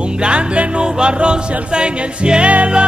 Un grande nubarrón se alza en el cielo,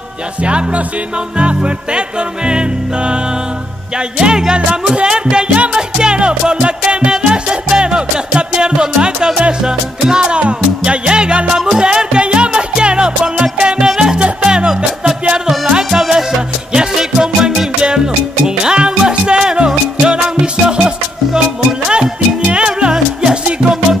ya se aproxima una fuerte tormenta. Ya llega la mujer que yo más quiero, por la que me desespero, que hasta pierdo la cabeza. Clara, Ya llega la mujer que yo más quiero, por la que me desespero, que hasta pierdo la cabeza. Y así como en invierno, un aguacero, lloran mis ojos como las tinieblas. Y así como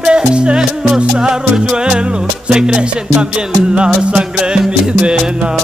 crecen los arroyuelos, se crecen también la sangre en mis venas.